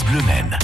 France Bleu Maine.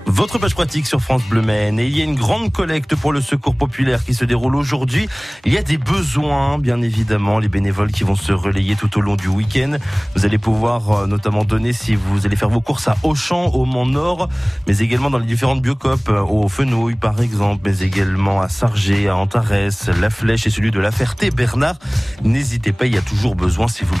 Votre page pratique sur France Bleu Maine. Et il y a une grande collecte pour le secours populaire qui se déroule aujourd'hui. Il y a des besoins, bien évidemment, les bénévoles qui vont se relayer tout au long du week-end. Vous allez pouvoir euh, notamment donner si vous allez faire vos courses à Auchan, au Mont Nord, mais également dans les différentes biocopes, euh, au Fenouil par exemple, mais également à Sargé, à Antares, La Flèche et celui de La Ferté, Bernard. N'hésitez pas, il y a toujours besoin si vous le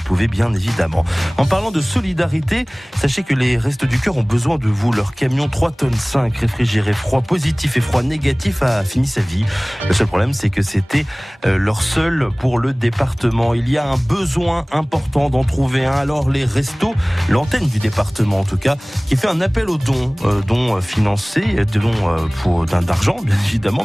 pouvez, bien évidemment. En parlant de solidarité, sachez que les Restes du Cœur ont besoin de vous. Leur camion 3 tonnes 5 réfrigéré froid positif et froid négatif a fini sa vie. Le seul problème, c'est que c'était euh, leur seul pour le département. Il y a un besoin important d'en trouver un. Alors les restos, l'antenne du département en tout cas, qui fait un appel aux dons, euh, dons financés, dons euh, pour d'argent bien évidemment,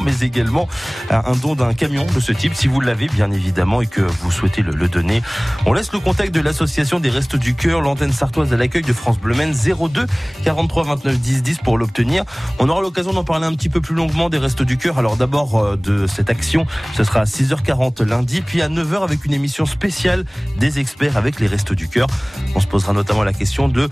mais également un don d'un camion de ce type si vous l'avez bien évidemment et que vous souhaitez le, le donner. On laisse le contact de l'association des Restos du Cœur, l'antenne sartoise à l'accueil de France Bleu 02 43 29 10 10 pour l'obtenir. On aura l'occasion d'en parler un petit peu plus longuement des Restos du Cœur. Alors d'abord euh, de cette action, ce sera à 6h40 lundi, puis à 9h avec une émission spéciale des experts avec les Restos du Cœur. On se posera notamment la question de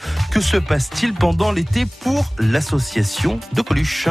que se passe-t-il pendant l'été pour l'association de Coluche?